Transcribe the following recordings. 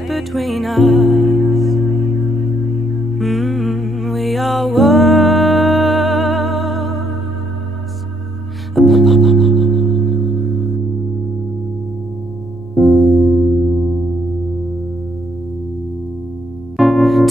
space between us. Mm, we are worlds.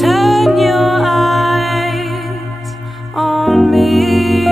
Turn your eyes on me,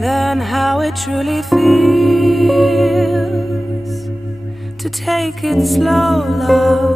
learn how it truly feels take it slow, love.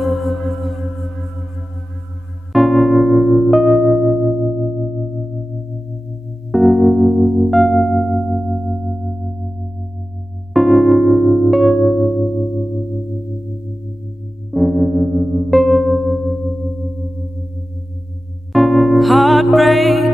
Heartbreak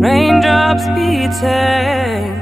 raindrops beating,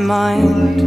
my mind.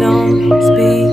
Don't speak,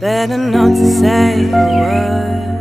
better not to say a word.